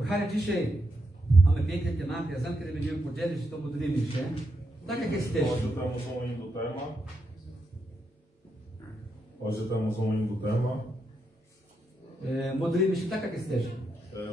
Kochani, dzisiaj mamy piękny temat. Ja znam, kiedy będziemy podzielić, to modlimy się. Tak jak Hoje jesteśmy. temos um lindo tema. Hoje temos um lindo tema. E, Modlimy się tak, jak jesteśmy.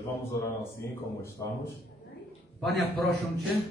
Vamos orar assim como estamos. Panie, proszę Cię,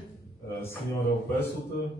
Eh, Senhor, eu peço-te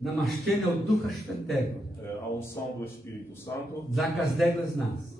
namaszczenie Ducha Świętego eh, a unção do Espírito Santo dla każdego z nas.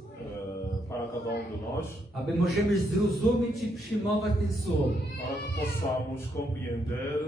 Para cada um de nós, Aby możemy zrozumieć i przyjmować ten słowo para que possamos compreender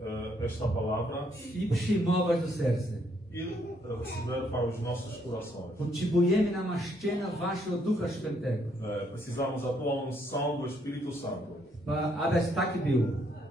eh, esta palavra i przyjmować do serca. e eh, receber para os nossos corações. Potrzebujemy namaszczenia Waszego Ducha Świętego. Eh, Precisamos da tua unção do Espírito Santo Ba- Abyś tak było.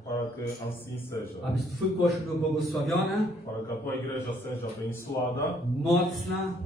para que assim seja. Aby Twój Kościół był błogosławiony, Para que a tua igreja seja abençoada mocna,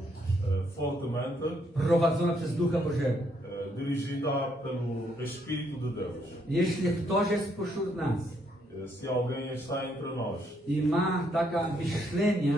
fortemente, prowadzona przez Ducha Bożego. eh, dirigida pelo Espírito de Deus. Jeśli ktoś jest pośród nas Eh, Se alguém está entre nós i ma taka myślenia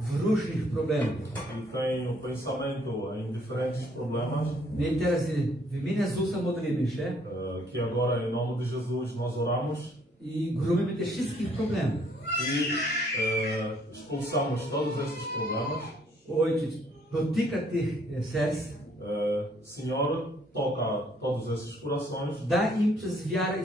w różnych problemach, e tem o pensamento em diferentes problemas, my teraz w imieniu Jezusa modlimy się eh, que agora em nome de Jesus nós oramos i gromimy te wszystkich problemów. e eh, expulsamos todos esses problemas. Ojciec, dotyka tych e, serc, Eh, Senhor, toca todos esses corações, daj im przez wiarę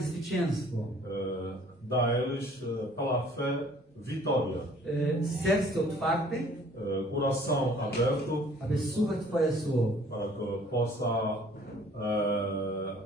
zwycięstwo. eh, dá eles eh, pela fé vitória. E, Serce otwarte, Eh, coração aberto aby słuchać Twoje słowo. para que possa eh,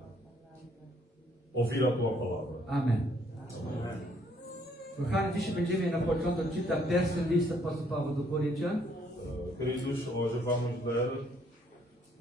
ouvir a tua palavra. Amen. Kochani, dzisiaj będziemy na początek czytać pierwszy list apostoła Pawła do Koryntian. Queridos, hoje vamos ler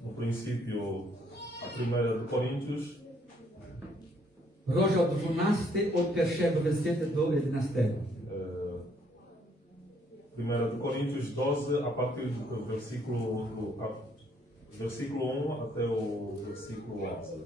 no princípio a primeira de Coríntios, Rozdział 12 od pierwszego wersetu do 11. eh, primeira de Coríntios 12, a partir do versículo, do, versículo 1 até o versículo 11.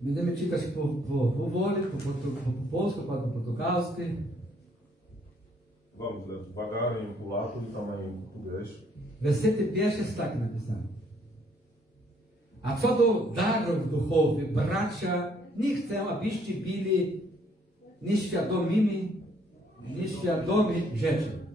Będziemy czytać po, po powoli, po, po, po, po polsku, po, po portugalsku. Vamos ler devagar em polaco e também em português. Wersety pierwsze jest tak napisane. A co do darów duchowych, bracia, nie chcę, abyście byli nieświadomymi, nieświadomi rzeczy.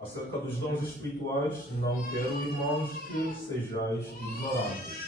Acerca dos dons espirituais, não quero, irmãos, que sejais ignorantes.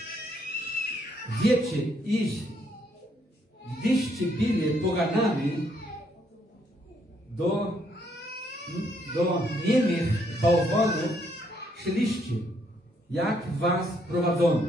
Wiecie, iż gdyście byli poganami do, do niemych bałwanów, szliście, jak was prowadzono.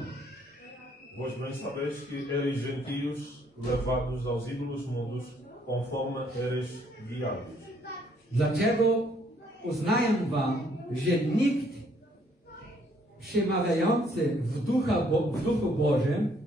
Vós bem sabeis que eres gentios, levados aos ídolos mundos, conforme eres guiados. Dlaczego uznaję wam, że nikt przemawiający w, ducha, Bo- w duchu Bożym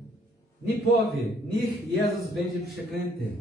nie powie, niech Jezus będzie przeklęty.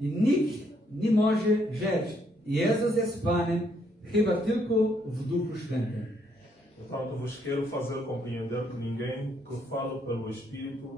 I nikt nie może rzec, Jezus jest Panem, chyba tylko w Duchu Świętym. Portanto, vos quero fazer compreender que ninguém que fala pelo Espírito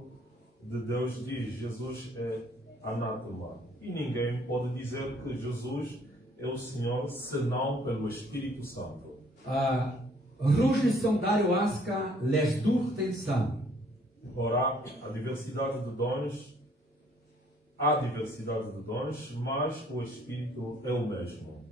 de Deus diz Jesus é anátema. E ninguém pode dizer que Jesus é o Senhor senão pelo Espírito Santo. A różni są dary łaska, lecz Duch ten sam. Ora, a diversidade de dons, há diversidade de dons, mas o Espírito é o mesmo.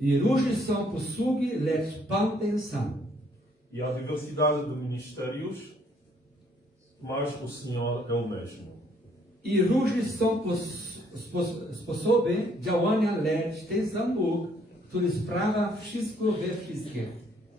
I różni są posługi, lecz Pan ten sam. E há diversidade de ministérios, mas o Senhor é o mesmo. I różni są pos, spos, sposoby działania, lecz ten sam Bóg, który sprawia wszystko we.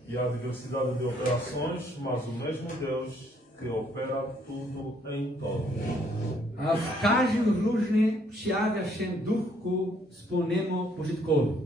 E há diversidade de operações, mas o mesmo Deus que opera tudo em todos. A w każdym różnie przejawia się duch ku wspólnemu pożytkowi.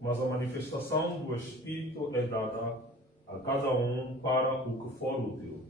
Mas a manifestação do Espírito é dada a cada um para o que for útil.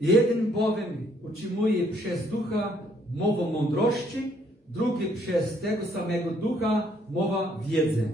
Jeden bowiem utrzymuje przez ducha mową mądrości, drugi przez tego samego ducha mowa wiedzy.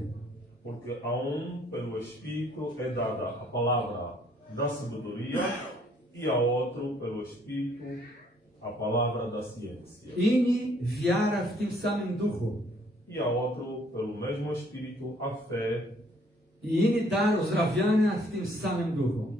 Porque a um, pelo Espírito, é dada a palavra da sabedoria e a outro, pelo Espírito, a palavra da ciência. Inni wiara w tym samym duchu. E a outro, pelo mesmo Espírito, a fé I inni dar uzdrawiania w tym samym duchu.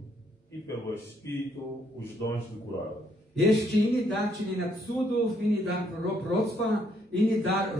e pelo Espírito, os dons de curar. Jeszcze inni dar czynienia cudów, inni dar proro- proroctwa, inni dar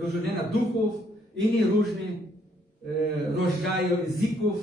różnienia duchów, inni różne e, rodzaje języków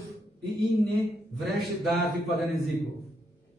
i inni wreszcie dar wykładania języków.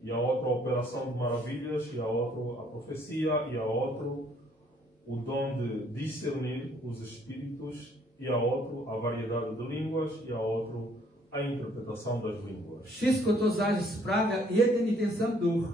E a outra a operação de maravilhas, e a outro a profecia, e a outro o dom de discernir os espíritos, e a outro a variedade de línguas, e a outro a interpretação das línguas. Wszystko to zaś sprawia jeden i ten sam duch,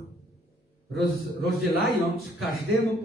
roz, rozdzielając każdemu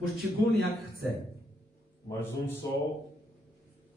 poszczególnie jak chce. Mas um só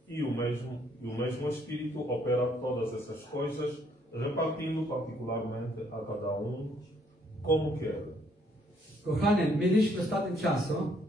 e o mesmo e o mesmo Espírito opera todas essas coisas, repartindo particularmente a cada um como quer. Kochani, mieliśmy ostatnim czasu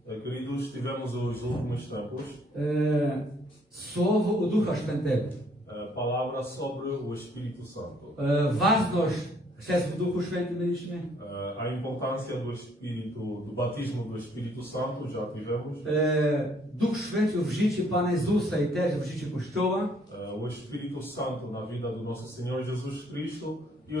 Eh, Queridos, tivemos os últimos tempos e, słowo u Ducha Świętego. a palavra sobre o Espírito Santo. E, ważność chrzest w Duchu Świętym mieliśmy. Eh, a importância do Espírito, do batismo do Espírito Santo já tivemos. E, Duch Święty w życiu Pana Jezusa i też w życiu Kościoła. Eh, o Espírito Santo na vida do nosso Senhor Jesus Cristo e o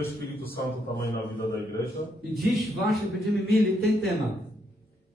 Espírito Santo também na vida da igreja. I dziś właśnie będziemy mieli ten temat.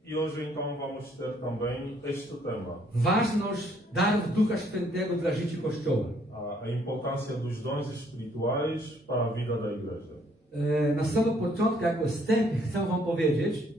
E hoje então vamos ter também este tema, Ważność darów Ducha Świętego dla życia Kościoła. a, a importância dos dons espirituais para a vida da igreja. E, na samym początku, jako wstęp, chcę Wam powiedzieć,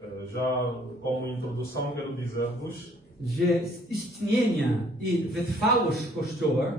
Eh, Já como introdução quero dizer-vos że z istnienia i wytrwałość Kościoła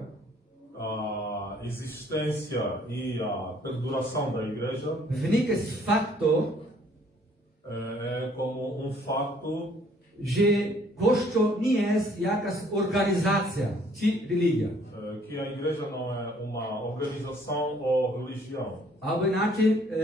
a existência e a perduração da igreja wynika z faktu, é como um facto że Kościół nie jest jakaś organizacja czy religia. que a igreja não é uma organização ou religião, Albo inaczej e,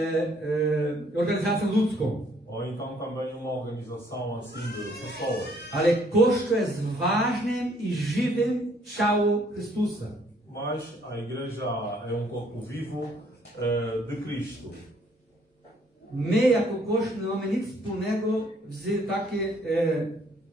e, organizacją ludzką. Ou então também uma organização assim de pessoas. Ale Kościół jest ważnym i żywym Chrystusa. Mas a igreja é um corpo vivo eh, de Cristo. My jako Kościół nie mamy nic wspólnego z takie e,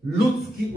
ludzki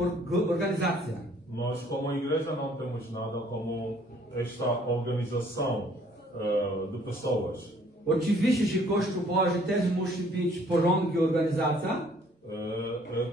organizacja. Nós, como igreja, não temos nada como esta organização eh, de pessoas. Oczywiście, że Kościół Boży też musi być porządki organizacja, Eh, eh,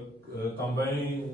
eh, também,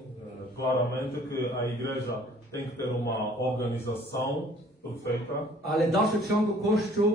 claramente, que a igreja tem que ter uma organização perfeita, ale w dalszym ciągu Kościół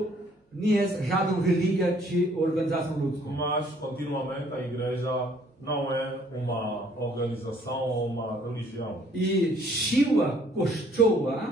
nie jest żadną religią czy organizacją ludzką. mas continuamente a igreja não é uma organização ou uma religião. I siła Kościoła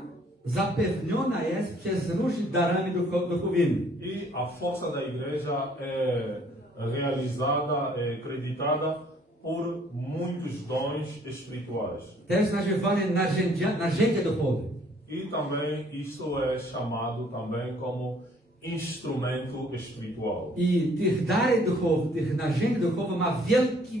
zapewniona jest przez różne darami ducho- duchowymi. A força da igreja é realizada, é acreditada por muitos dons espirituais. Też nazywane narzędzia, narzędzia duchowe. E também isso é chamado também como instrumento espiritual. I tych dary duchowych, tych narzędzi duchowych ma wielki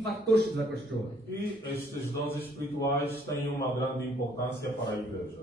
wartość dla Kościoła. E estes dons espirituais têm uma grande importância para a igreja.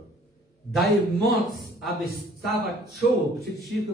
Daje moc, aby stawać czoło przeciwko,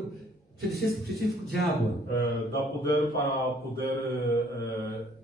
przeciwko, przeciwko diabłu. Eh, dá poder para poder eh,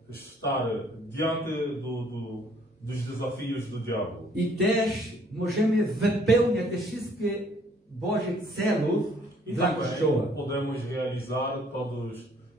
eh, estar diante do, do, dos desafios do diabo. I też możemy wypełniać te wszystkie Boże celów E dla Kościoła. podemos realizar todos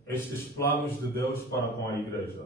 estes planos de Deus para com a igreja.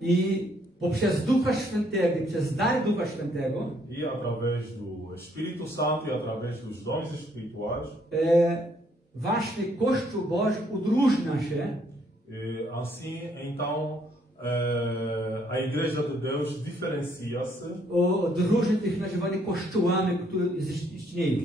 I poprzez Ducha Świętego, przez dar Ducha Świętego, E através do Espírito Santo e através dos dons espirituais, e, właśnie Kościół Boży odróżnia się e, assim então eh, a igreja de Deus diferencia-se od różnych tych nazywanych kościołami, które is- istnieją.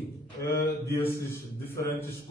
desses diferentes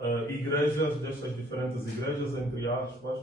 eh, igrejas, destas diferentes igrejas, entre aspas,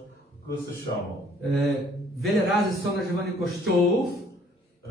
que se chamam. Wiele razy są nazywane kościołów,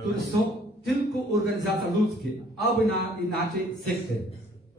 które są tylko organizacje ludzkie, albo na, inaczej sekty.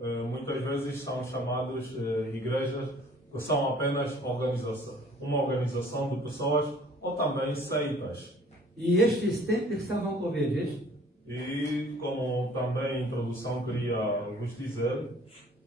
Eh, muitas vezes são chamados eh, igrejas que são apenas organização, uma organização de pessoas ou também seitas. Jeszcze wstępnie chcę Wam powiedzieć, E como também a introdução queria vos dizer,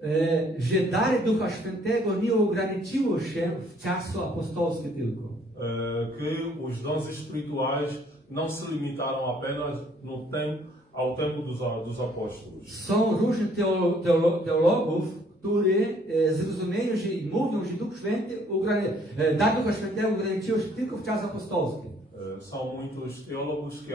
e, że dary Ducha Świętego nie ograniczyło się w czasu apostolskim tylko. eh, que os dons espirituais não se limitaram apenas no tempo, ao tempo dos, dos apóstolos. Są różnych teolo, teolo, teologów, który e, zrozumieją, że i mówią, że Duch Święty, ugra- e, dar Ducha Świętego ograniczył się tylko w czas apostolski. Eh, São muitos teólogos que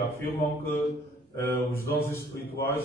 afirmam que eh, os dons espirituais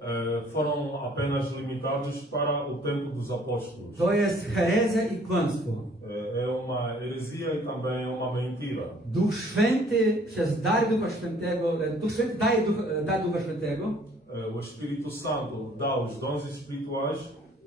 eh, foram apenas limitados para o tempo dos apóstolos. To jest herezja i kłamstwo. Eh, É uma heresia e também é uma mentira. Duch Święty przez dar Ducha Świętego, Święty daje dar Ducha Świętego, Eh, O Espírito Santo dá os dons espirituais,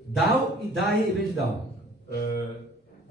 dał i daje i będzie dał. eh,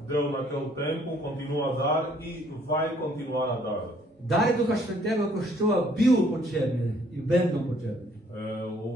deu naquele tempo, continua a dar e vai continuar a dar. Dary Ducha Świętego Kościoła były potrzebne i będą potrzebne.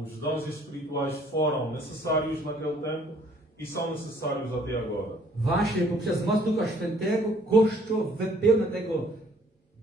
Os dons espirituais foram necessários naquele tempo e são necessários até agora. Właśnie poprzez moc Ducha Świętego Kościół wypełnia tego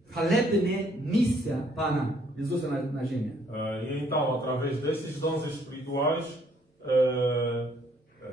chwalebnie misja Pana Jezusa na, na ziemię. E então, através desses dons espirituais, eh, eh,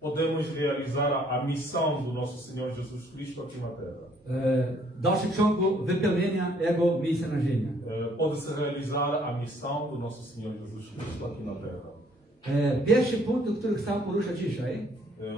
podemos realizar a, a missão do nosso Senhor Jesus Cristo aqui na Terra. E, w dalszym ciągu wypełnienia Jego misji na ziemi. Eh, Pode-se realizar a missão do nosso Senhor Jesus Cristo aqui na Terra.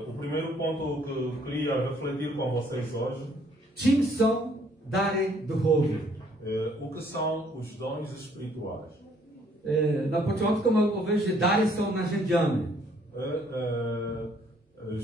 O primeiro ponto que eu queria refletir com vocês hoje czym są dary duchowe? é o que são os dons espirituais. E, Na początku mogę powiedzieć, że dary są narzędziami.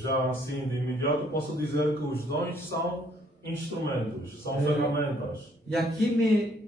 Já assim, de imediato, posso dizer que os dons são instrumentos, são É. ferramentas jakimi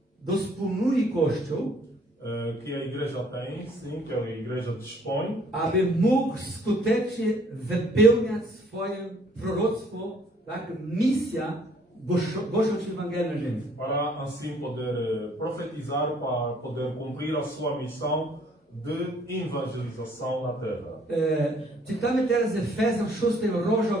dysponuje Kościół, eh, que a igreja tem, sim, que a igreja dispõe, aby mógł skutecznie wypełniać swoje proroctwo, tak, misja głos- głosząc Ewangelię ziemi. para assim poder eh, profetizar, para poder cumprir a sua missão de evangelização na terra. E, czytamy teraz Efezjan 6 rozdział,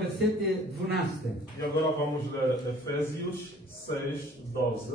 wersety 12. E agora vamos ler Efésios 6, 12.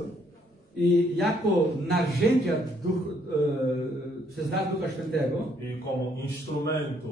I jako narzędzia duch, e, przez dar Ducha Świętego E como instrumento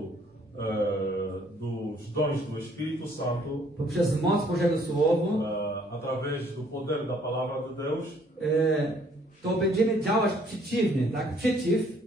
eh, dos dons do Espírito Santo, poprzez moc Bożego Słowa eh, através do poder da palavra de Deus, e, to będziemy działać przeciwnie, tak? Przeciw.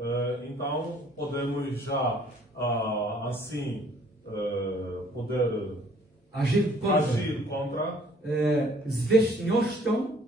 eh, então podemos já ah, assim eh, poder agir contra, agir contra e, zwierzchnością,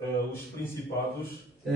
eh, os principados,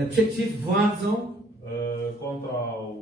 przeciw władzom, eh, contra o,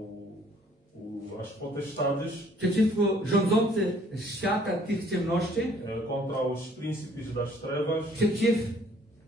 o, as potestades, przeciwko rządzącym świata tych ciemności, eh, contra os príncipes das trevas, przeciw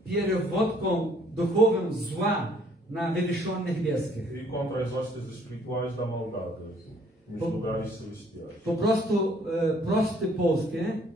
pierwotkom duchowym zła na wywyższonych niebieskich. e contra as hostes espirituais da maldade nos Po- lugares celestiais. Po prostu e, proste polskie,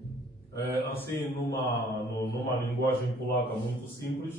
Eh, assim, numa, nu- numa linguagem polaca muito simples,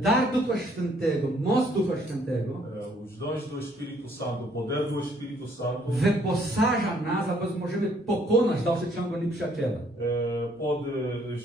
dar Ducha Świętego, moc Ducha Świętego eh, os dons do Espírito Santo, o poder do Espírito Santo, wyposaża nas, aby możemy pokonać w dalszym ciągu nieprzyjaciela. eh, pode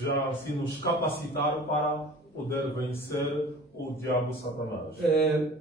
já assim nos capacitar para poder vencer o diabo Satanás.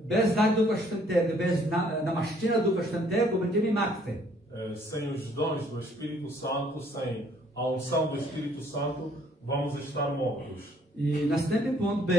Bez dar Ducha Świętego, bez na, namaszczenia Ducha Świętego będziemy martwi. Eh, sem os dons do Espírito Santo, sem a unção do Espírito Santo, vamos estar mortos. I następny punkt B.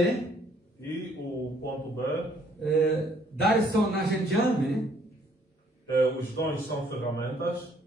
E o ponto B, E, Dary są narzędziami, eh, os dons são ferramentas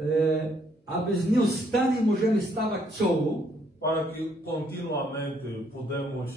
e, aby z nieustannie możemy stawać czoło para que continuamente podemos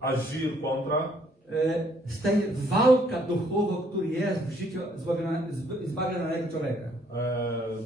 agir contra e, tej walka duchowa, która jest w życiu zbawiona- zb- zbawionego człowieka.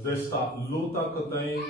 desta luta que tem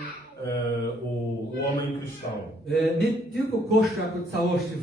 eh, o, o homem cristão. E, Nie tylko Kościół jako całości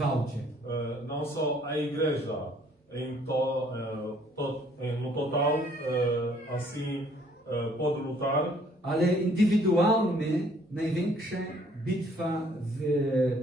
Eh, não só a igreja em, to, eh, to, no total eh, assim eh, pode lutar, ale indywidualnie największa bitwa w,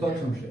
toczą się.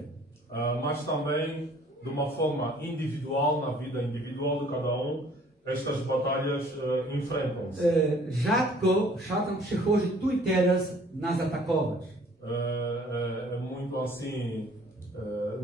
eh, mas também de uma forma individual, na vida individual de cada um, estas batalhas eh, enfrentam-se. E, Rzadko szatan przychodzi tu i teraz nas atakować. É, é- é muito assim.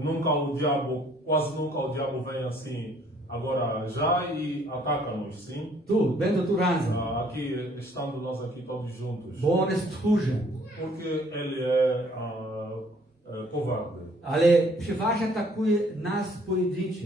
nunca o diabo, quase nunca o diabo vem assim, agora já e ataca-nos, sim. Tu, będą tu razem, Ah, Aqui, estando nós aqui todos juntos. bo on jest tchórzem. Porque ele é, é covarde. Ale przeważnie atakuje nas pojedyncze.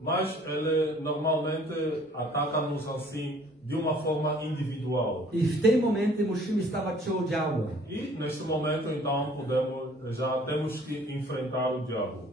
Mas ele normalmente ataca-nos assim de uma forma individual. I w tym momencie musimy stawać czoło działu. E neste momento, então, podemos, já temos que enfrentar o diabo.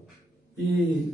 I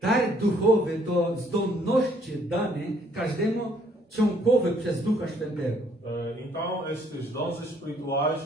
dar duchowy to zdolności dane każdemu członkowi przez Ducha Świętego. Eh, então, estes dons espirituais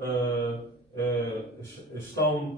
eh, es- estão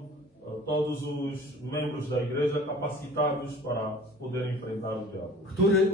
todos os membros da igreja capacitados para poder enfrentar o diabo. który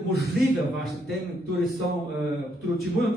właśnie tym, są, otrzymują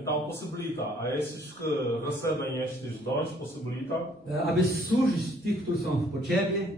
Então, possibilita a estes que recebem estes dons, possibilita aby służyć tych, którzy są w potrzebie,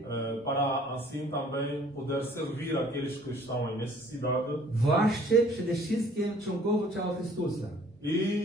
para assim também poder servir aqueles que estão em necessidade właśnie przede wszystkim członkowi ciała Chrystusa.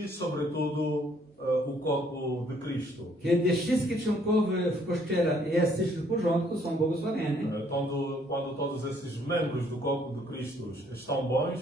e, sobretudo, o corpo de Cristo. Kiedy wszystkie członkowie w Kościele jesteś w porządku, są błogosławieni, Eh, Quando, quando todos esses membros do corpo de Cristo estão bons,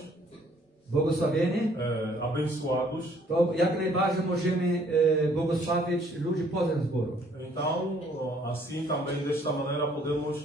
błogosławieni, eh, abençoados, to jak najbardziej możemy e, błogosławić ludzi poza zborem. então assim também desta maneira podemos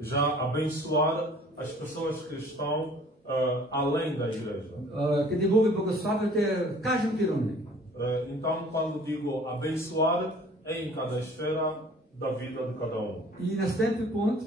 já abençoar as pessoas que estão eh, além da igreja. E, Kiedy mówię błogosławić, to w każdym kierunku. Eh, Então, quando digo abençoar, é em cada esfera da vida de cada um. I następny punkt,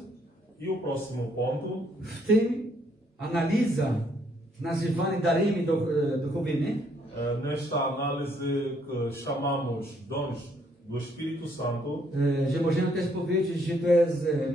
E o próximo ponto, w tym analiza nazywany darymi duch, e, duchowymi, eh, nesta análise que chamamos dons do Espírito Santo, e, że możemy też powiedzieć, że to e,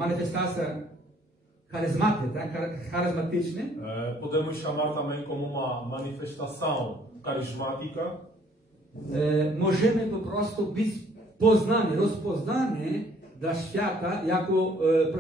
tak? Char- charyzmatyczny, eh, podemos chamar também como uma manifestação carismática, poznani, rozpoznani dla świata jako e,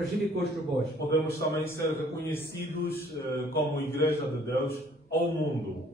podemos também ser reconhecidos eh, como Igreja de Deus ao mundo.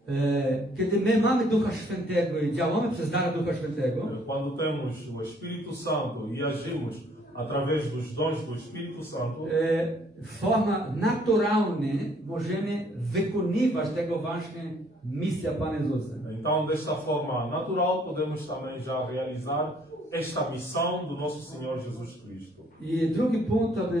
E, Kiedy my mamy Ducha Świętego i działamy przez dar Ducha Świętego, Quando temos o Espírito Santo e agimos através dos dons do Espírito Santo, e, w forma naturalna możemy wykonywać tego właśnie misja Pana Jezusa. Então, desta forma natural, podemos também já realizar esta missão do nosso Senhor Jesus Cristo. I drugi punkt, aby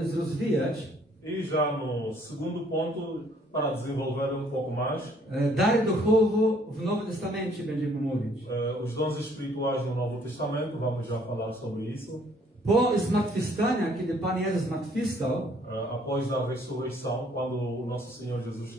rozwijać, E já no segundo ponto, para desenvolver um pouco mais, e, dary duchowo w Nowym Testamencie będziemy mówić. os dons espirituais no Novo Testamento, vamos já falar sobre isso. Po zmartwychwstaniu, kiedy Pan Jezus zmartwychwstał, Eh, após a ressurreição, quando o nosso Senhor Jesus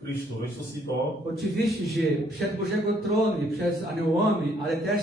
Cristo, ressuscitou, oczywiście, że przed Bożego Tronu i przez aniołami, ale też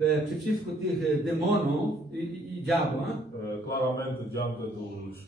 e, przeciwko tych e, demonów i, i, diabła, eh, claramente diante dos,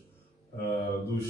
eh, dos,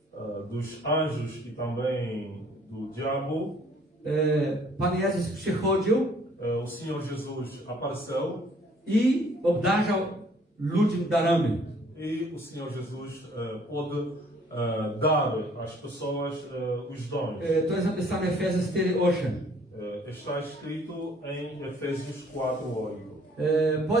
eh, dos anjos e também do diabo, e, Pan Jezus przychodził o Senhor Jesus apareceu i obdarzał ludzi darami. e o Senhor Jesus eh, pôde eh, dar às pessoas eh, os dons. To jest napisane w Efezjów 4:8. Eh, está escrito em Efésios 4:8. E, Po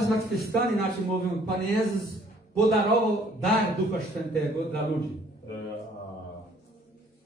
zmartwychwstaniu, inaczej mówiąc, Pan Jezus podarował dar Ducha Świętego dla ludzi.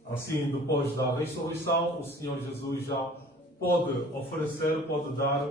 Assim, depois da ressurreição, o Senhor Jesus já pode oferecer, pode dar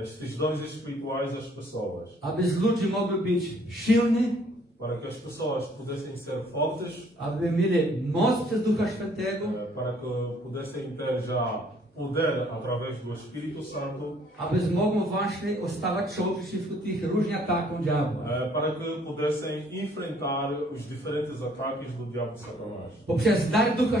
estes dons espirituais às pessoas, Aby z ludzi mogli być silni, para que as pessoas pudessem ser fortes, aby mieli moc przez Ducha Świętego, eh, para que pudessem ter já poder através do Espírito Santo, aby mogą właśnie ostawać czoło przeciwko tych różnych atakom diabła. eh, para que pudessem enfrentar os diferentes ataques do diabo Satanás. Poprzez dar Ducha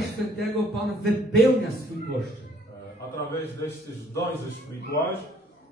Świętego Pan wypełnia swój Kościół. Eh, através destes dons espirituais,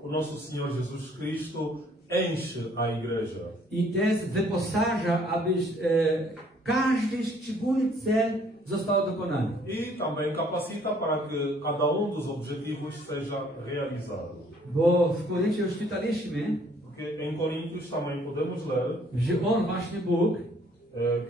o nosso Senhor Jesus Cristo enche a igreja. I też wyposaża, aby e, każdy szczególny cel został dokonany. E também capacita para que cada um dos objetivos seja realizado. Bo w Koryncie już czytaliśmy, Porque em Coríntios também podemos ler że On właśnie Bóg eh,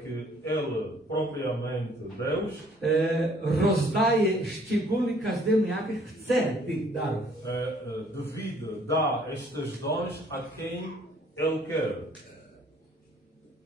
que Ele, propriamente Deus, e, rozdaje szczególnie każdemu, jak chce tych darów. eh, eh, divide, dá estes dons a quem Ele quer.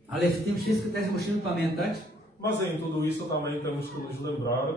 Ale w tym wszystkim też musimy pamiętać, Mas em tudo isso também temos que nos lembrar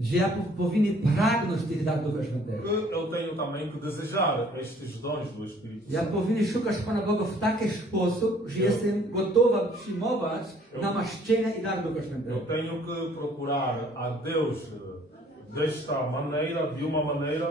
że ja po- powinien pragnąć tych darów Ducha Świętego. que eu tenho também que desejar estes dons do Espírito Ja Santo. powinien szukać Pana Boga w taki sposób, że jestem gotowa przyjmować namaszczenia i dar Ducha Eu Świętego. tenho que procurar a Deus eh, desta maneira, de uma maneira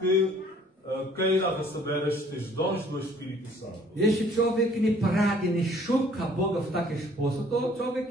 que eh, queira receber estes dons do Espírito Santo. Jeśli człowiek nie pragnie, nie szuka Boga w taki sposób, to człowiek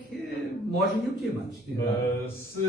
może nie utrzymać. Eh, se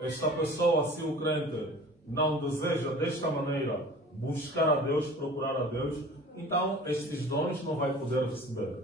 esta pessoa, se o crente, não deseja desta maneira buscar a Deus, procurar a Deus, então estes dons não vai poder receber.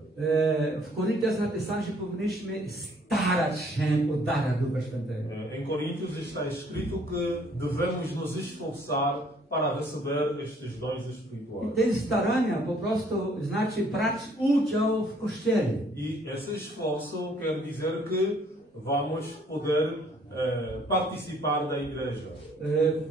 W Koryncie jest napisane, że powinniśmy starać się o dar Ducha Świętego. Eh, Em Coríntios está escrito que devemos nos esforçar para receber estes dons I espirituais. te starania po prostu znaczy brać udział w Kościele. E esse esforço quer dizer que vamos poder eh, participar da igreja,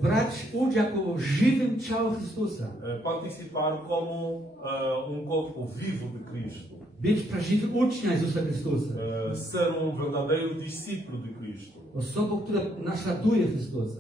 Brać udział jako żywym ciału Chrystusa. participar como eh, um corpo vivo de Cristo, Być prawdziwym uczniem Jezusa Chrystusa. ser um verdadeiro discípulo de Cristo, Osobą, która naśladuje Chrystusa.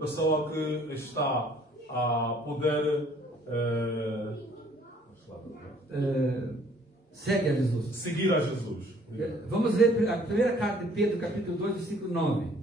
pessoa que está a poder eh, Segue a Jesus. seguir a Jesus. Vamos ler a primeira carta de Pedro, capítulo 2, versículo 9.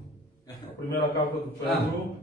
A primeira carta de Pedro.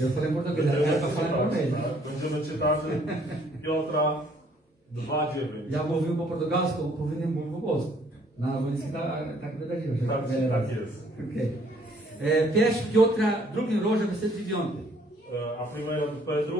Eu falei em português, era para falar em português. Będziemy czytać Piotra 2,9. Ja mówił po portugalsku, powinien mówić po polsku. Bo nic tak, tak wydarzyło się. Tak, tak jest. Okej. E, Pierwszy Piotra, drugi rozdział, werset 9. E, A primeira de Pedro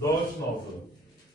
2,9.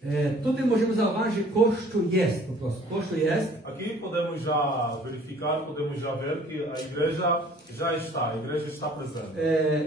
E, Tutaj możemy zauważyć, Kościół jest po prostu. Kościół jest. Aqui podemos já verificar, podemos já ver que a igreja já está, a igreja está presente.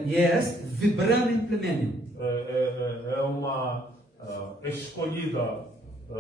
Jest wybranym plemieniem. É, é, é- é uma é, escolhida é,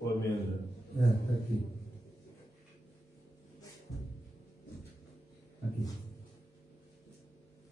plemienia. É, tá aqui. Aqui.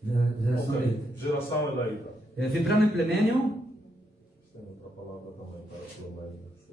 Gera- Geração eleita. Geração eleita. E, Wybranym plemieniem,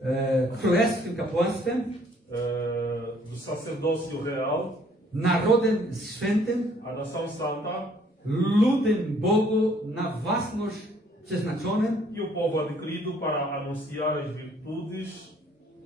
e, królewskim kapłaństwem, É, do sacerdócio real, narodem świętym, a nação santa ludem Bogu na własność przeznaczonym, e o povo adquirido para anunciar as virtudes.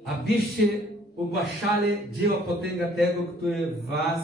Abyście ogłaszali dzieło potęga tego, który was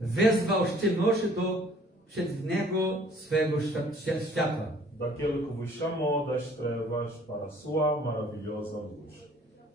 wezwał z ciemności do przedniego swego świat- świat- światła. Daquele que vos chamou das trevas para a sua maravilhosa luz.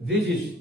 Widzisz,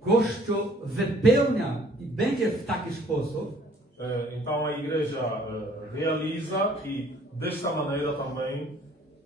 Kościół wypełnia i będzie w taki sposób, Então a igreja realiza e desta maneira também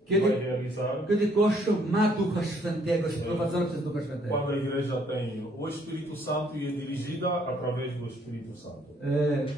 Que vai realizar kiedy Kościół ma Ducha Świętego, sprowadzony przez Ducha Świętego. quando a igreja tem o Espírito Santo e é dirigida através do Espírito Santo.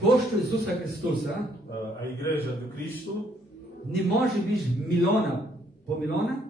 Kościół Jezusa Chrystusa A igreja de Cristo nie może być milona, pomilona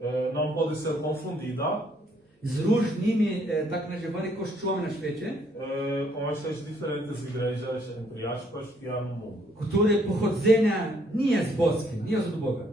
é, não pode ser confundida z różnymi e, tak nazywanymi kościołami na świecie, com estas diferentes igrejas, entre aspas, que há no mundo. które pochodzenia nie jest boskie, nie jest od Boga,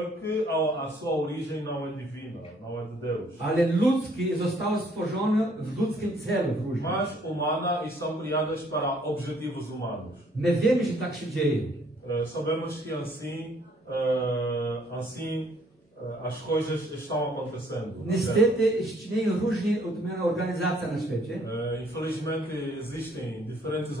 que a, a sua origem não é divina, não é de Deus, ale ludzkie zostało stworzone w ludzkim celu w różnym. mas humana e são criadas para objetivos humanos. My wiemy, że tak się dzieje. Eh, sabemos que assim, eh, assim eh, as coisas estão acontecendo. Niestety istnieją różne odmienne organizacje na świecie infelizmente existem diferentes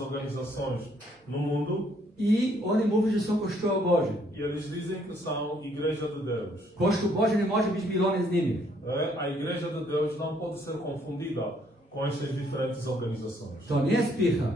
organizações no mundo i one mówią, że są kościoły Boże. e eles dizem que são Igreja de Deus. Kościół Boży nie może być milony z nimi. A Igreja de Deus não pode ser confundida com estas diferentes organizações. To nie jest picha.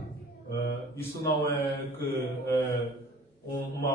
Isso não é que é uma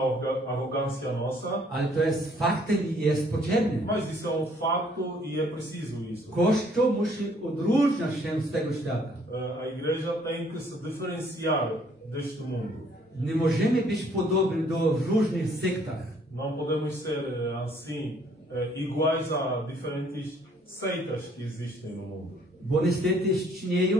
arrogância nossa, Ale to jest faktem i jest potrzebne. mas isso é um facto e é preciso isso. Kościół musi odróżniać się z tego świata. Eh, a igreja tem que se diferenciar deste mundo. Nie możemy być podobni do różnych sektach. Não podemos ser eh, assim eh, iguais a diferentes seitas que existem no mundo. Bo niestety istnieją,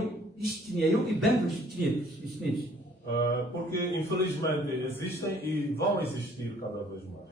istnieją i będą istnieć. istnieć. Eh, porque infelizmente existem e vão existir cada vez mais.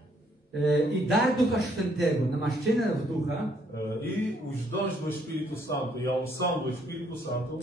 E, I dar Ducha Świętego, namaszczenia w Ducha, Eh, e os dons do Espírito Santo e a unção do Espírito Santo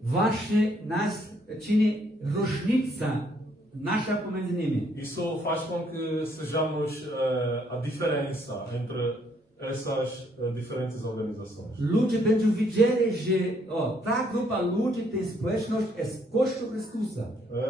właśnie nas czyni różnica nasza pomiędzy nimi. Isso faz com que sejamos eh, a diferença entre essas eh, diferentes organizações. Ludzie będą widzieli, że o, ta grupa ludzi, ta społeczność jest Kościół Chrystusa.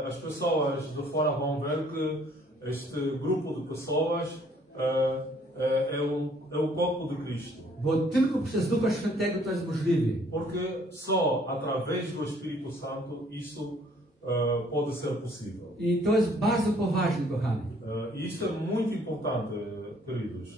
As pessoas de fora vão ver que este grupo de pessoas eh, é, o, é o corpo de Cristo. Bo tylko przez Ducha Świętego to jest możliwe. Porque só através do Espírito Santo isso eh, pode ser possível. I to jest bardzo poważne, kochani. Eh, E isto é muito importante,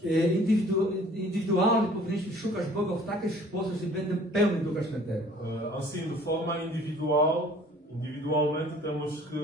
E, Indywidu, indywidualnie powinniśmy szukać Boga w taki sposób, że będę pełny Ducha Świętego. Eh, Assim, de forma individual, individualmente temos que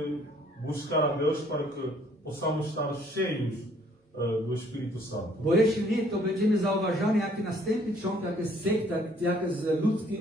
buscar a Deus para que possamos estar cheios eh, do Espírito Santo. Bo jeśli nie, to będziemy zauważani jak następny ciąg, jak sekta, jak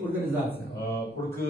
organizacja. Ah, porque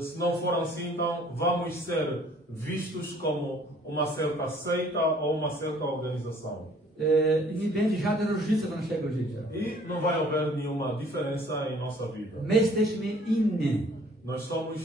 se não for assim, então vamos ser vistos como uma certa seita ou uma certa organização. E, I nie będzie żadnej różnicy do naszego życia. E não vai haver nenhuma diferença em nossa vida. My jesteśmy inni. Nós somos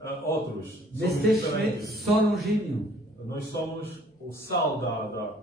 ah, outros, jesteśmy diferentes. solą ziemią. Nós somos o sal da, da,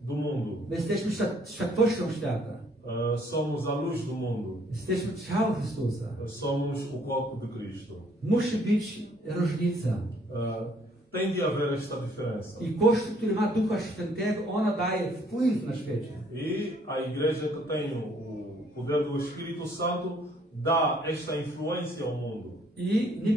do mundo. My jesteśmy świat- światłością świata. Ah, somos a luz do mundo. Jesteśmy ciałem Chrystusa. Somos o corpo de Cristo. Musi być różnica. Ah, tem de haver esta diferença. I Kościół, który ma Ducha Świętego, ona daje wpływ na świecie. E a igreja que tem o poder do Espírito Santo dá esta influência ao mundo. I nie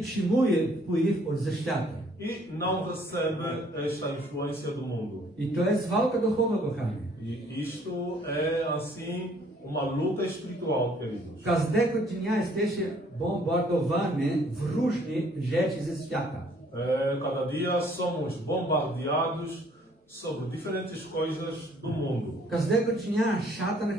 przyjmuje wpływ od ze świata. E não recebe esta influência do mundo. I to jest walka duchowa, kochani. E isto é, assim, uma luta espiritual, queridos. Każdego dnia jesteście bombardowani w różne rzeczy ze świata. É, cada dia somos bombardeados sobre diferentes coisas do mundo. Każdego dnia szatan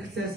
chce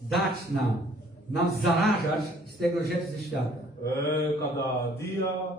dać nam, nam zarażać z tego rzeczy ze świata. É, cada dia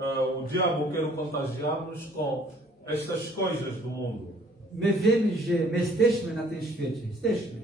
é, o diabo quer contagiar-nos com estas coisas do mundo. My wiemy, że my jesteśmy na tym świecie. Jesteśmy.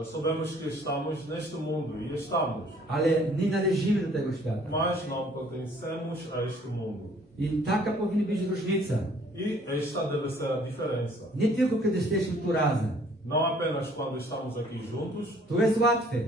É, sabemos que estamos neste mundo e estamos, Ale nie należymy do tego świata. mas não pertencemos a este mundo. I taka powinna być różnica. E esta deve ser a diferença. Nie tylko kiedy jesteśmy razem. Não apenas quando estamos aqui juntos, Tu jest łatwe.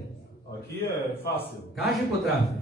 aqui é fácil, Każdy potrafi.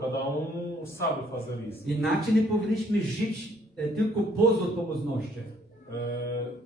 Cada um sabe fazer isso. Inaczej nie powinniśmy żyć tylko poza pomocnością. E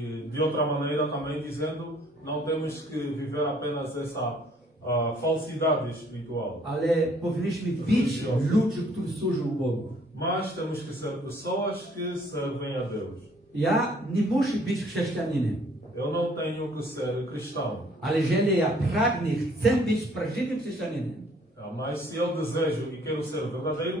de outra maneira, também dizendo, não temos que viver apenas essa ah, falsidade espiritual, Ale powinniśmy być ludzi, którzy służą Bogu. Mas temos que ser pessoas que servem a Deus. Ja nie muszę być chrześcijaninem, Eu não tenho que ser cristão, ale jeżeli ja pragnę, chcę być prawdziwym chrześcijaninem, Ah, mas se eu desejo e quero ser verdadeiro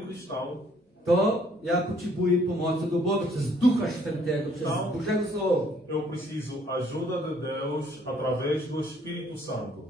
cristão, to ja potrzebuję pomocy do Boga przez Ducha Świętego, przez Não. Bożego Słowa. eu preciso ajuda de Deus através do Espírito Santo.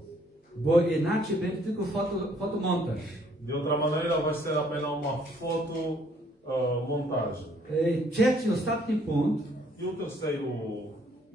Bo inaczej będzie tylko foto, fotomontaż. De outra maneira, vai ser apenas uma foto ah, montagem. E, Trzeci, ostatni punkt. E o terceiro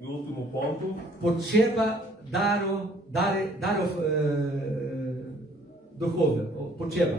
e último ponto Potrzeba daru, dary, darów e, duchowych. O, Potrzeba.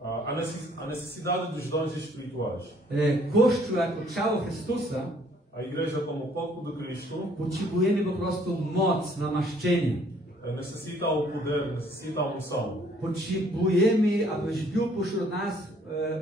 a a necess- a necessidade dos dons espirituais. E, Kościół jako ciało Chrystusa A igreja, como corpo de Cristo, potrzebujemy po prostu moc, namaszczenie. eh, necessita o poder, necessita a unção. Potrzebujemy, abyś był pośród nas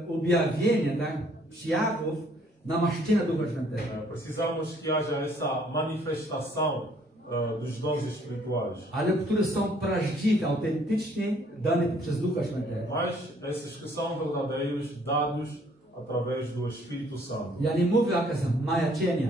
objawienia, tak? Przejawów namaszczenia Ducha Świętego. Eh, Precisamos que haja essa manifestação eh, dos dons espirituais. Ale które są prawdziwe, autentycznie dane przez Ducha Świętego. Mas esses que são verdadeiros, dados através do Espírito Santo. Ja nie mówię jakaś majaczenia.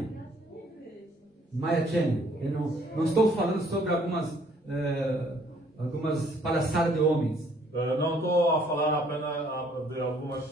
Majaczenia. Eu não, não estou falando sobre algumas, eh, algumas palhaçadas de homens. Eh, Não estou a falar apenas de algumas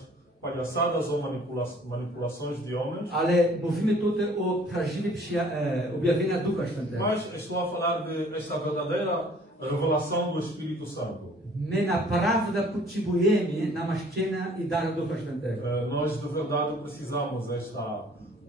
palhaçadas ou manipula manipulações de homens, Ale mówimy tutaj o prawdziwych przyja- e, objawienia Ducha Świętego. mas estou a falar de esta verdadeira revelação do Espírito Santo. My naprawdę potrzebujemy namaszczenia i daru Ducha Świętego. Eh, Nós de verdade precisamos esta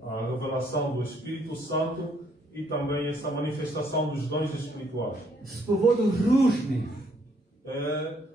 a revelação do Espírito Santo e também essa manifestação dos dons espirituais. Z powodów różnych. É,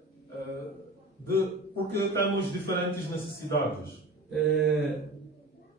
de, porque temos diferentes necessidades. E,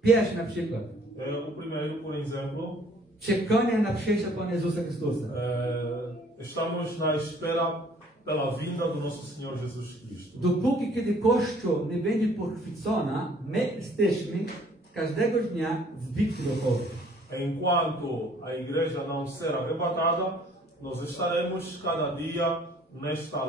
Pierwszy na przykład. É, o primeiro, por exemplo, Czekanie na przyjście Pana Jezusa Chrystusa. é, estamos na espera pela vinda do nosso Senhor Jesus Cristo. Dopóki kiedy Kościół nie będzie pochwycona, my jesteśmy każdego dnia w bitwie duchowej. Enquanto a igreja não ser arrebatada, nós estaremos cada dia nesta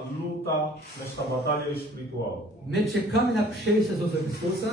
luta, nesta batalha espiritual. My czekamy na przyjście Jezusa Chrystusa.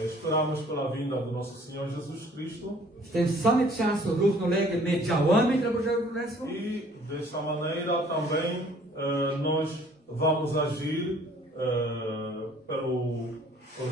Eh, Esperamos pela vinda do nosso Senhor Jesus Cristo W ten sam czas równolegle my działamy dla Bożego Królestwa. e desta maneira também eh, nós vamos agir eh,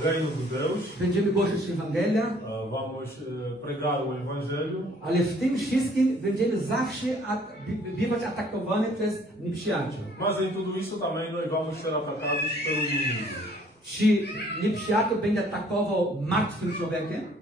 reino de Deus, Będziemy głosić Ewangelia, vamos eh, pregar o Evangelho, ale w tym wszystkim będziemy zawsze at bywać atakowani przez nieprzyjaciół. mas em tudo isso também nós vamos ser atacados pelo inimigo. Czy nieprzyjaciel będzie atakował martwym człowiekiem?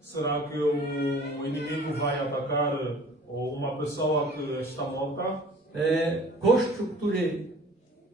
Será que o inimigo vai atacar eh, uma pessoa que está morta? E, Kościół, który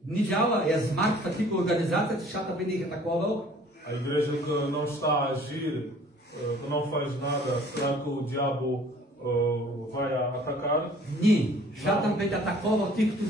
nie działa, jest martwa tylko organizacja, czy szata będzie ich atakował? A igreja que não está a agir, eh, que não faz nada, será que o diabo eh, vai atacar?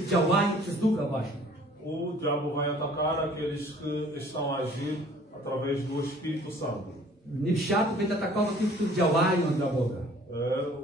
Działają przez. O diabo vai atacar aqueles que estão a agir através do Espírito Santo. Działają. Eh,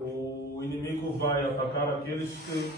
O inimigo vai atacar aqueles que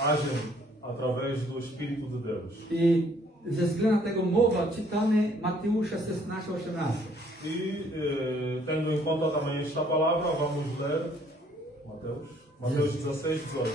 agem através do Espírito de Deus. I ze względu na tego mowa czytamy Mateusza 16, 18. E eh, tendo em conta também esta palavra, vamos ler Mateus, Mateus 16, 18.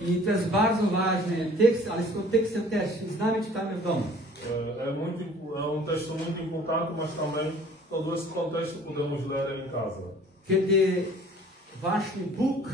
I to jest bardzo ważny tekst, ale z tym tekstem też z nami czytamy w domu. Eh, É, muito, impo- é um texto muito importante, mas também todo esse contexto podemos ler em casa. Kiedy właśnie Bóg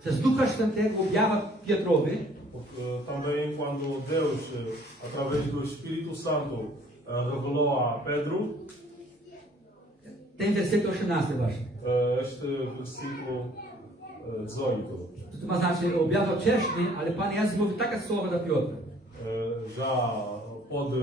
przez Ducha Świętego objawia Piotrowi, Porque também quando Deus, eh, através do Espírito Santo, eh, revelou a Pedro, ten werset 18 właśnie. eh, este versículo eh, 18, To ma znaczy objawiał wcześniej, ale Pan Jezus mówi takie słowa dla Piotra. eh, já pode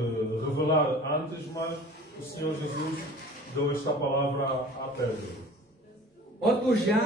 revelar antes, mas o Senhor Jesus deu esta palavra a Pedro. Otóż ja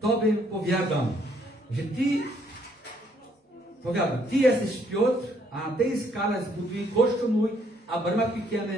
Tobie powiadam, że Ty, powiadam, Ty jesteś Piotr, a tej skale zbuduję kościół mój, a brama pequena,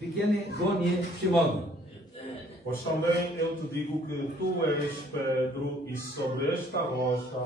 pequena go nie przymogą. Pois também eu te digo que tu és Pedro, e sobre esta rocha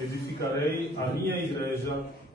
edificarei a minha igreja,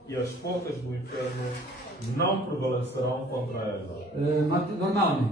e as portas do inferno não prevalecerão contra ela. E, normalny,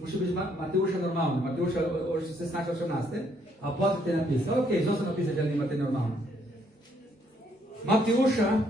musi być Ma- Mateusza normalny, Mateusza o- o 16-18, a potem ty napisał, okej, został napisać, ale nie Matej normalny. Mateusza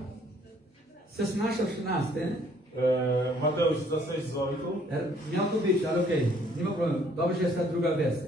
16-18, Eh, Mateus 16, 18. E, Miał to być, ale okej, nie ma problemu. Dobrze, jest ta druga wersja.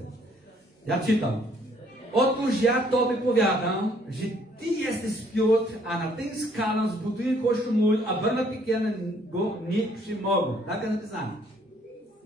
Ja czytam. Otóż ja Tobie powiadam, że Ty jesteś Piotr, a na tej skalę zbuduję kościół mój, a brama pequena go nie przymogą. Tak jest napisane.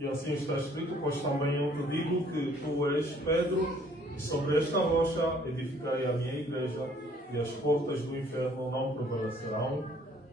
E assim está escrito: Pois também eu te digo que tu és Pedro, e sobre esta rocha edificarei a minha igreja, e as portas do inferno não prevalecerão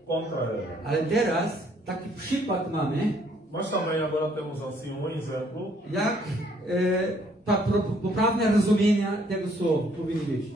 contra ela. Ale teraz taki przykład mamy, Mas também agora temos assim um exemplo jak e, ta pro, poprawne rozumienie tego słowa powinny być.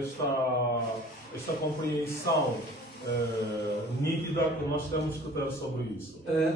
esta, esta compreensão eh, nítida que nós temos que ter sobre isso. E,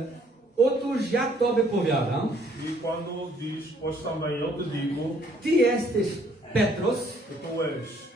otóż ja Tobie powiadam, E quando diz, pois também eu te digo Ty jesteś Petros, tu és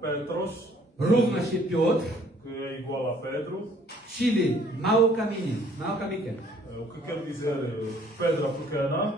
Petros, równa się Piotr, que é igual a Pedro, czyli mało kamienie, mało kamieniem. eh, o que quer dizer eh, pedra pequena,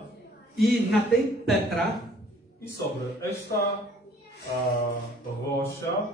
I na tej Petra. E sobre esta ah, rocha,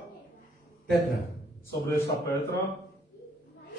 Petra. Sobre esta pedra,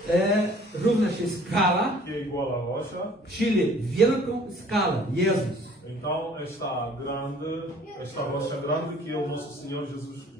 e, równa się skala, que é igual a rocha, czyli wielką skalę, Jezus. então esta grande, esta rocha grande que é o nosso Senhor Jesus Cristo.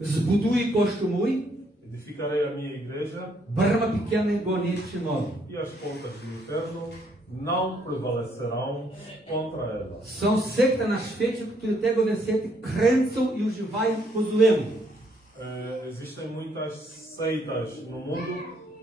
Zbuduj kościół mój, Edificarei a minha igreja brama pequena nie przymogą. e as portas do inferno não prevalecerão contra ela. Są sekty na świecie, które tego wersety kręcą i używają po złemu. Eh, existem muitas seitas no mundo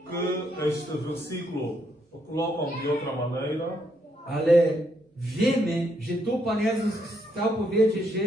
que este versículo colocam de outra maneira, Ale wiemy, że tu Pan Jezus chciał powiedzieć, że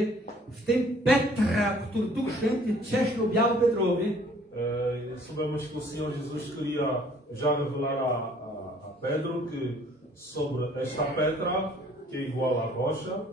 w tym Petra, który Duch Święty wcześniej objawił Petrowi, Eh, sabemos que o Senhor Jesus queria já revelar a, a, a Pedro que sobre esta pedra, que é igual à rocha,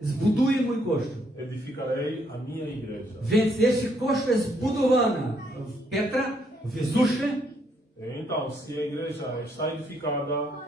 Zbuduję mój kościół. edificarei a minha igreja. Więc jeśli kościół jest zbudowany w Petra, w Jezusie, Então, se a igreja está edificada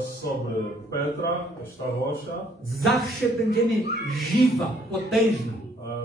sobre pedra, esta rocha, zawsze będziemy żywa, potężna.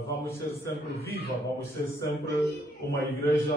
vamos ser sempre viva, vamos ser sempre uma igreja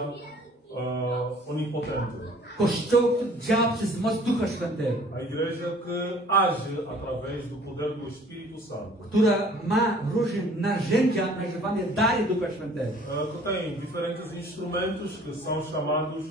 eh, onipotente. Kościoł, który działa przez moc Ducha Świętego, A igreja que age através do poder do Espírito Santo. która ma różne narzędzia na używanie dary Ducha Świętego. que tem diferentes instrumentos que são chamados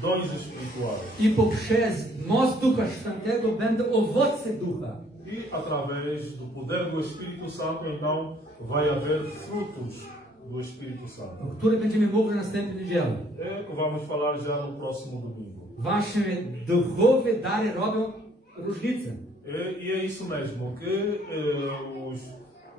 dons espirituais. I poprzez moc Ducha Świętego będą owoce Ducha. E através do poder do Espírito Santo, então, vai haver frutos do Espírito Santo. o których będziemy mówić następnej niedzielę. É que vamos falar já no próximo domingo. Właśnie duchowe dary robią różnicę. E, e é isso mesmo, que eh, os,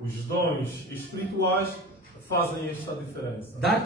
os dons espirituais fazem esta diferença. Dar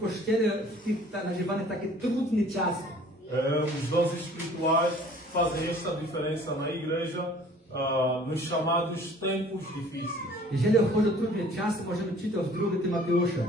kościele w tych tak nazywanych takie trudne czasy. Eh, os dons espirituais fazem esta diferença na igreja ah, nos chamados tempos difíceis. Jeżeli chodzi o trudne czasy, możemy czytać w 2 Tymoteusza.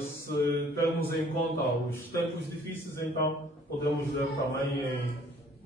Se termos em conta os tempos difíceis, então podemos ler também em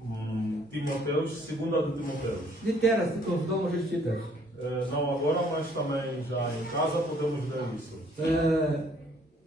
hum, Timoteus, segunda de Timoteus. Nie teraz, tylko w domu czytać. Eh, não agora, mas também já em casa podemos ler isso.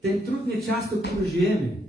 Ten trudny czas, w którym żyjemy,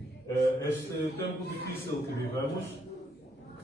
este tempo difícil que vivemos,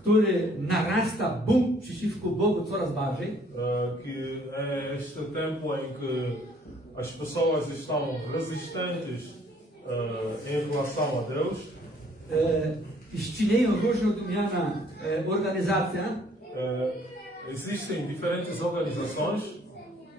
który narasta bunt przeciwko Bogu coraz bardziej, eh, que é este tempo em que as pessoas estão resistentes eh, em relação a Deus, istnieją różne odmiana organizacje, eh, existem diferentes organizações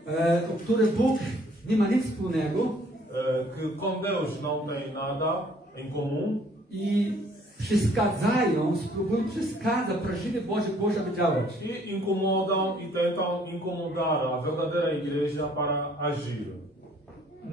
e, o które Bóg nie ma nic wspólnego eh, que com Deus não têm nada em comum i przeszkadzają, spróbują przeszkadzać prawdziwie Boże aby działać. e incomodam e tentam incomodar a verdadeira igreja para agir.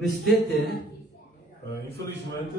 Niestety, Eh, infelizmente,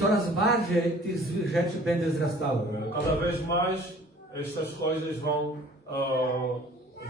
coraz bardziej tych rzeczy będzie wzrastało. eh, cada vez mais estas coisas vão, ah,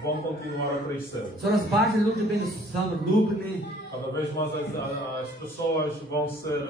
vão continuar a crescer. Coraz bardziej ludzie będą samolubni, Cada vez mais as, as pessoas vão ser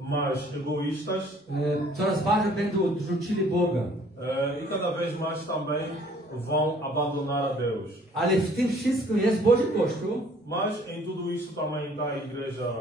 mais egoístas e, coraz bardziej będą odrzucili Boga. eh, e cada vez mais também vão abandonar a Deus. Ale w tym wszystkim jest Boży Kościół, Mas em tudo isso também está a Igreja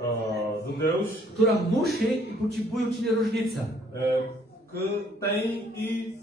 ah, de Deus, która musi i potrzebuje uczynić różnicę. eh, que tem e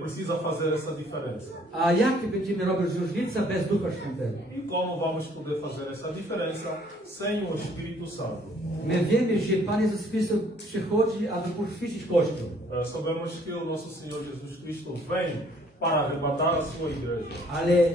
precisa fazer essa diferença. A jak będziemy robić różnicę bez Ducha Świętego? E como vamos poder fazer essa diferença sem o Espírito Santo? My wiemy, że Pan Jezus Chrystus przychodzi, aby poświęcić Kościół. Eh, sabemos que o nosso Senhor Jesus Cristo vem para arrebatar a sua igreja. Ale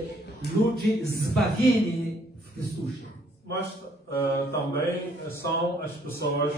ludzie zbawieni w Chrystusie. mas eh, também são as pessoas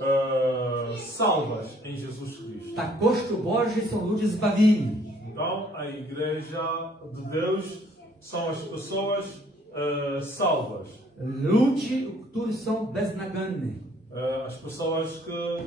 eh, salvas em Jesus Cristo. Tak, Kościół Boży są ludzie zbawieni. Então, a igreja de Deus são as pessoas eh, salvas, Ludzie, którzy są beznaganni. Eh, as pessoas que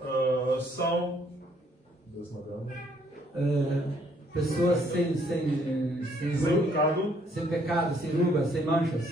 eh, são desnagane, E, pessoas sem, sem, e, sem, sem pecado, sem pecado, sem rugas, sem manchas.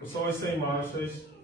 pessoas sem pecado.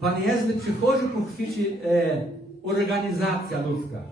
Pan Jezus przychodził pochwycić e, organizacja ludzka.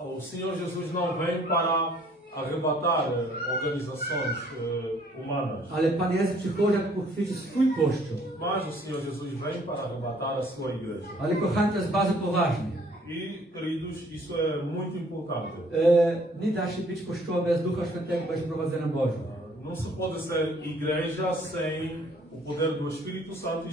O Senhor Jesus não vem para arrebatar eh, organizações eh, humanas. Ale Pan Jezus przychodzi, aby pochwycić swój Kościół. Mas o Senhor Jesus vem para arrebatar a sua igreja. Ale kochani, to jest bardzo poważnie. E, queridos, isso é muito importante. E, nie da się być Kościołem bez Ducha Świętego, bez prowadzenia Bożego. Não se pode ser igreja sem o poder do Espírito Santo e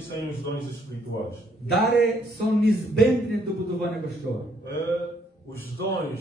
sem os dons espirituais. Dary są niezbędne do budowania Kościoła. Eh, os dons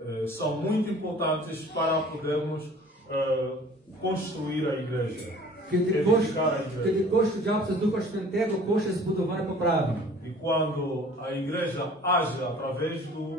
eh, são muito importantes para podermos eh, construir a igreja, Kiedy Kościół, kiedy. Kościół działa przez Ducha Świętego, Kościół jest zbudowany poprawnie. E quando a igreja age através do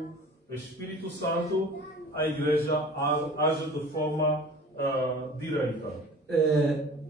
Espírito Santo, a igreja age de forma eh, direita.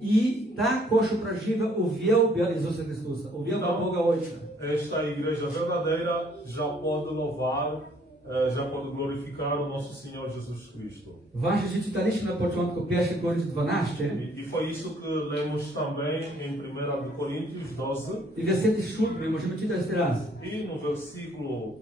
E, I Kościół prawdziwy uwielbia Jezusa Chrystusa, uwielbia No. Boga Ojca. esta igreja verdadeira já pode louvar, eh, já pode glorificar o nosso Senhor Jesus Cristo. Właśnie czytaliśmy na początku 1 Koryntiów 12 E, e foi isso que lemos também em 1 de Coríntios 12 i wersety 7, możemy czytać teraz. e no versículo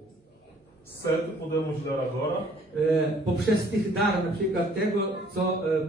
7 podemos ler agora, E, poprzez tych dar, na przykład tego, co e,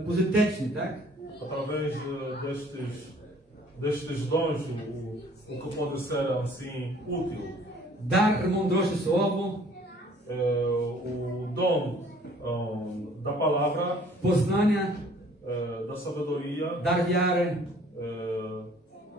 tak? Através de- destes, destes dons, o, o que pode ser assim útil. Dar mądrości słowu, Eh, o dom ah, da palavra, poznania, eh, da sabedoria, dar wiary, eh,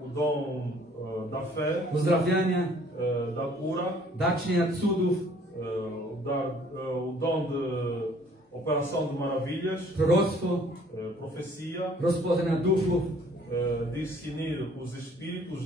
o dom eh, da fé, uzdrawiania, eh, da cura, dar czynienia cudów, eh, dar, eh, o dom de operação de maravilhas, proroctwo, eh, profecia, rozpoznania duchów, eh, discernir os espíritos,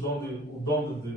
o dom de,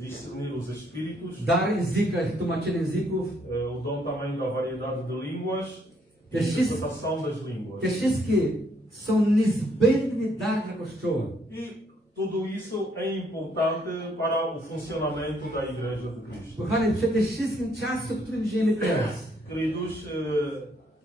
discernir os espíritos, dar języka tłumaczenie języków. eh, o dom também da variedade de línguas, Te e wszystkie, das línguas. te wszystkie są niezbędne dla Kościoła. E tudo isso é importante para o funcionamento da Igreja de Cristo. Kochani, przede wszystkim czasu, w którym żyjemy teraz. Queridos,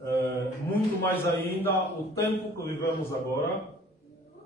eh, muito mais ainda o tempo que vivemos agora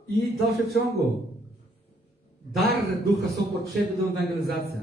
I w dalszym ciągu dar ducha są potrzebne do ewangelizacji.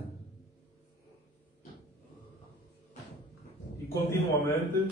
e continuamente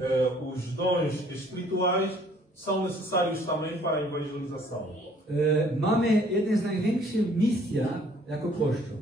eh, os dons espirituais são necessários também para a evangelização. E, mamy jeden z największych misji jako Kościół.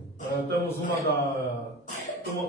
Temos, uma da,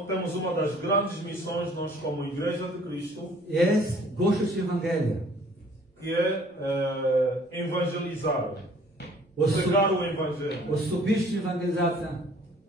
temos uma das grandes missões, nós como Igreja de Cristo, Jest głosić Ewangelię. que é eh, evangelizar, Oso, pregar o Evangelho. osobiście ewangelizacja.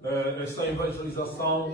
Eh, esta evangelização,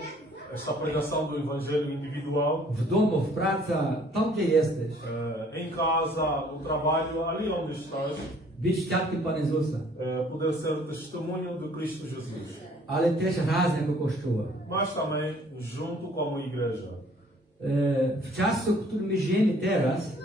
esta pregação do Evangelho individual, W domu, w pracy, tam gdzie jesteś. eh, em casa, no trabalho, ali onde estás, Być świadkiem Pana Jezusa. eh, poder ser testemunho de Cristo Jesus. Ale też razem jako Kościoła. Mas também junto como igreja. E, w czasu, w którym my żyjemy teraz,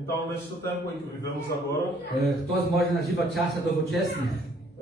então, neste tempo em que vivemos agora, e, ktoś może nazywać czasy nowoczesne.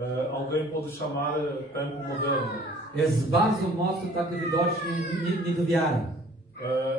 eh, alguém pode chamar tempo moderno. Jest bardzo mocno tak widoczny nie-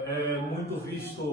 é muito visto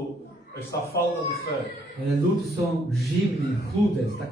esta falta de fé. Ludzie są zimni, chude, tak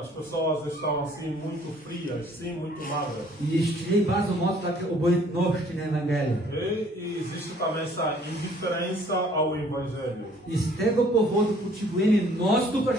as pessoas estão assim muito frias, sim, muito magras. I jeśli bardzo mocno takie obojętności na Ewangelię. E, e existe também essa indiferença ao Evangelho. I z tego powodu potrzebujemy i dar Ducha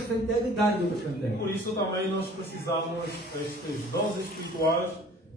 Świętego. Por isso também nós precisamos destes dons espirituais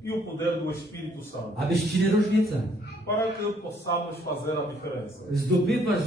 e o poder do Espírito Santo. Aby ściny różnicę. Para que possamos fazer a diferença. Zdobywasz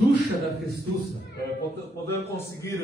duszę dla Chrystusa. É, poder, conseguir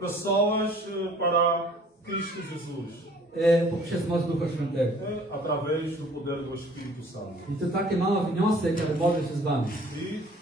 pessoas eh, para Cristo Jesus. E, poprzez moc Ducha Świętego. É, através do poder do Espírito Santo. I to taki mały wniosek, ale modlę się z Wami.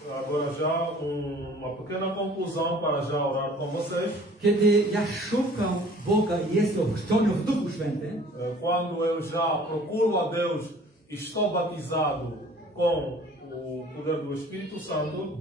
E agora já um- uma pequena conclusão para já orar com vocês. Kiedy ja szukam Boga i jestem ochrzczony w Duchu Świętym, Quando eu já procuro a Deus estou batizado com o poder do Espírito Santo,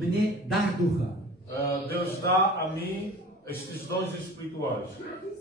mnie, dar Ducha. eh, Deus dá a mim estes dons espirituais.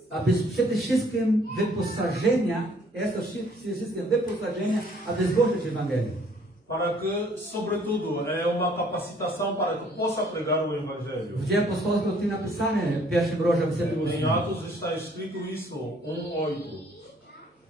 Aby przede wszystkim wyposażenia, jest to przede wszystkim wyposażenia, aby zgłosić Ewangelię. Para que, sobretudo, é uma capacitação para que possa pregar o Evangelho. W dzieje apostolskim to jest napisane w pierwszym rozdziale, Em. Atos está escrito isso, 1.8.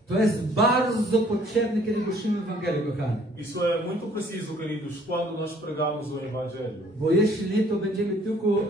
To jest bardzo potrzebne, kiedy głosimy Ewangelię, kochani. Isso é muito preciso, queridos, quando nós pregamos o Evangelho. Bo jeśli nie, to będziemy tylko e,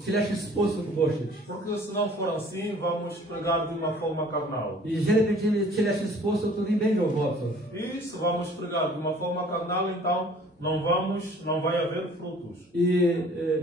w cieleśny sposób głosić. Porque se não for assim, vamos pregar de uma forma carnal. Jeżeli będziemy w cieleśny sposób, to nie będzie owoców. Se vamos pregar de uma forma carnal, então não vamos, não vai haver frutos. I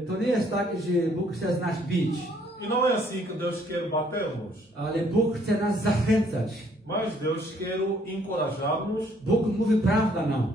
e, to nie jest tak, że Bóg chce nas bić, E não é assim que Deus quer bater-nos, ale Bóg chce nas zachęcać. Mas Deus quer encorajar-nos. Bóg mówi prawdę nam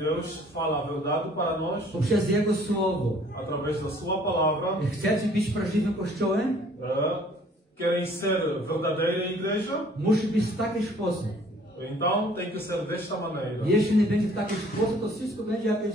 Deus fala a verdade para nós poprzez Jego Słowo. através da Sua palavra. Chcecie być prawdziwym kościołem? Querem ser verdadeira igreja? Musi być w taki sposób. Então tem que ser desta maneira. Jeśli nie będzie w taki sposób, to wszystko będzie jakieś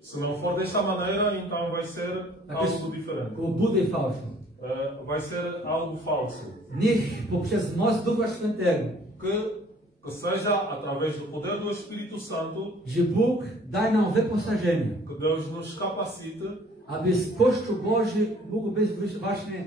Se não for desta maneira, então vai ser algo diferente. o Buda e fałszu. Eh, vai ser algo falso. Niech poprzez moc Ducha Świętego, Que, que seja através do poder do Espírito Santo że Bóg daje nam wyposażenie, que Deus nos capacite aby z Kościół Boży mógł być właśnie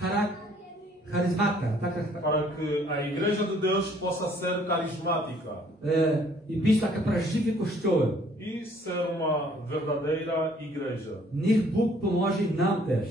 charak- charyzmata, taka, para que a Igreja de Deus possa ser carismática e, prawdziwym kościołem. e ser uma verdadeira igreja. Niech Bóg pomoże nam też.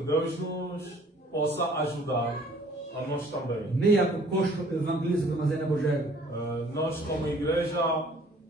Que Deus nos possa ajudar a nós também. My jako Kościół Ewangelii Zgromadzenia Bożego, Eh, nós, como igreja,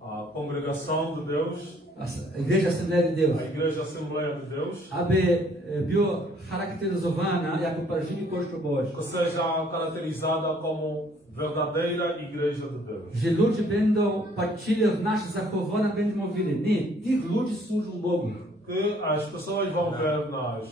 a congregação de Deus, a Igreja Assembleia de Deus, a Igreja Assembleia de Deus, aby e, była charakteryzowana jako prawdziwy Kościół Boży. que seja caracterizada como verdadeira Igreja de Deus. Że ludzie będą patrzyli w nasze zachowania, będą mówili, nie, tych ludzi służą Bogu. Que as pessoas vão ver nas,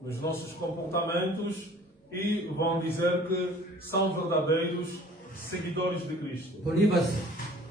nos nossos comportamentos e vão dizer que são verdadeiros seguidores de Cristo.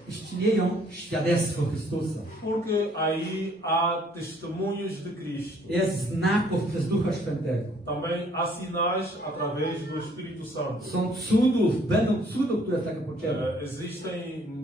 Istnieją świadectwo Chrystusa. Porque aí há testemunhos de Cristo. Jest znaków przez Ducha Świętego. Também há sinais através do Espírito Santo. Są cudów, będą cudów, które takie potrzebne. Existem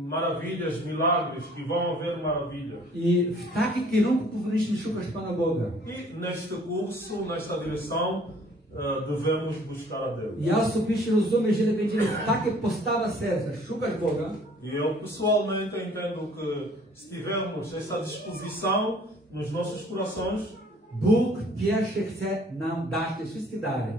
maravilhas, milagres, e vão haver maravilhas. I w takim kierunku powinniśmy szukać Pana Boga. E neste curso, nesta direção, eh, devemos buscar a Deus. Ja osobiście rozumiem, że będziemy takie postawa serca, szukać Boga, E eu pessoalmente entendo que se tivermos essa disposição nos nossos corações, Bóg pierwszy chce nam dać te wszystkie dary.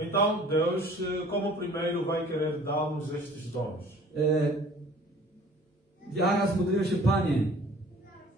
então Deus, eh, como primeiro, vai querer dar-nos estes dons. E, ja raz modliłem się, Panie,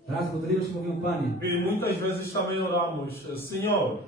raz modliłem się, mówię, Panie, E muitas vezes também oramos, eh, Senhor,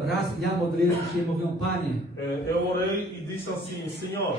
raz ja modliłem się i mówię, Panie, eh, eu orei e disse assim, Senhor,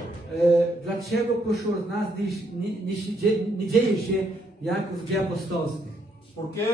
dlaczego pośród nas dziś nie, dzieje się jak w dzieje apostolskie? por que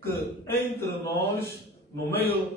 que entre nós, no meio,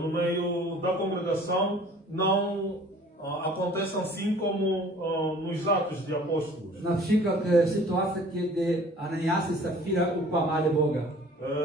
no meio da congregação, não acontece assim como nos Atos de Apóstolos? Na przykład e, sytuacja, kiedy Ananias i Safira ukłamali Boga.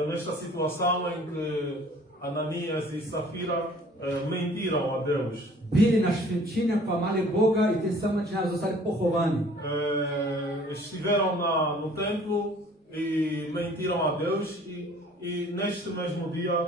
Nesta situação em que Ananias e Safira eh, mentiram a Deus. Byli na święciniach, kłamali Boga i tym samym dnia zostali pochowani. Eh, estiveram na, no templo e mentiram a Deus e, e neste mesmo dia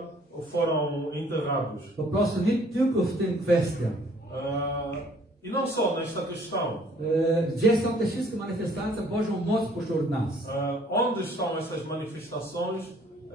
foram enterrados. Po prostu nie tylko w tym kwestia. Eh, e não só nesta questão. E, Gdzie są te wszystkie manifestacje Bożą moc pośród nas? Onde estão estas manifestações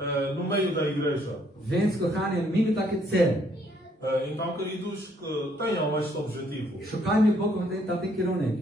eh, no meio da igreja? Więc kochani, miejmy taki cel. Eh, então, queridos, que tenham este objetivo. Szukajmy Boga w ten- kierunek.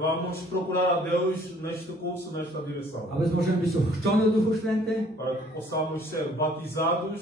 Vamos procurar a Deus neste curso, nesta direção, Aby możemy być ochrzczeni w Duchu Świętym, para que possamos ser batizados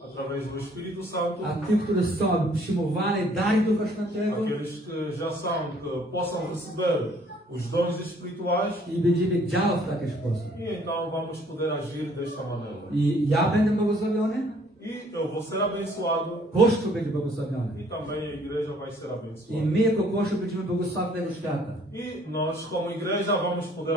através do Espírito Santo. a tych, którzy są, przyjmowali dar Ducha Świętego Aqueles que já são, que possam receber os dons espirituais i będziemy działać w taki sposób. e então vamos poder agir desta maneira. I ja będę błogosławiony, E eu vou ser abençoado Kościół będzie błogosławiony. e também a igreja vai ser I abençoada. my jako Kościół będziemy błogosławieni tego świata. E nós, como igreja, vamos poder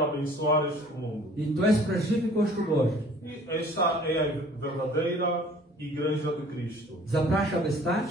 abençoar este mundo. I to jest prawdziwy Kościół Boży. E esta é a verdadeira Igreja de Cristo. Zapraszam, aby stać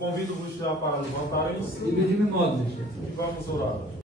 Convido-vos já para levantarem-se i będziemy modlić się. e vamos orar.